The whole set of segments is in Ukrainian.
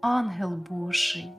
Ангел Божий,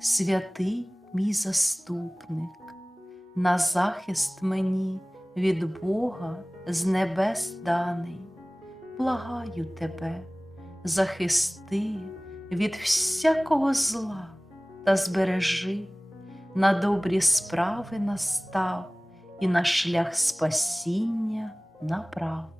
святий мій заступник, на захист мені від Бога з небес даний, благаю тебе, захисти від всякого зла та збережи, на добрі справи настав і на шлях спасіння направ.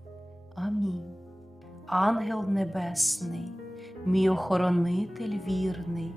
Амінь. Ангел Небесний, мій охоронитель вірний,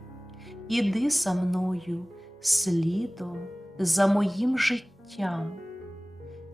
іди за мною слідом за моїм життям,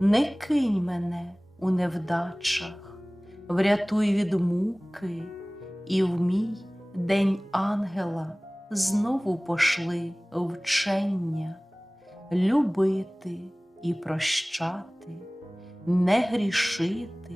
не кинь мене у невдачах, врятуй від муки, і в мій день ангела знову пошли вчення, любити і прощати, не грішити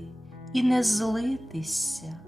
і не злитися,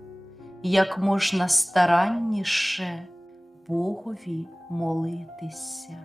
як можна старанніше Богові молитися.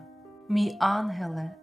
Мій ангеле,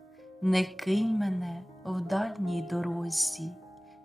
не кинь мене в дальній дорозі,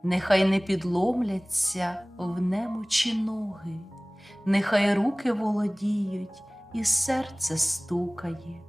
нехай не підломляться в немочі ноги, нехай руки володіють і серце стукає,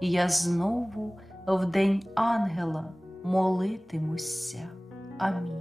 я знову в день ангела молитимуся. Амінь.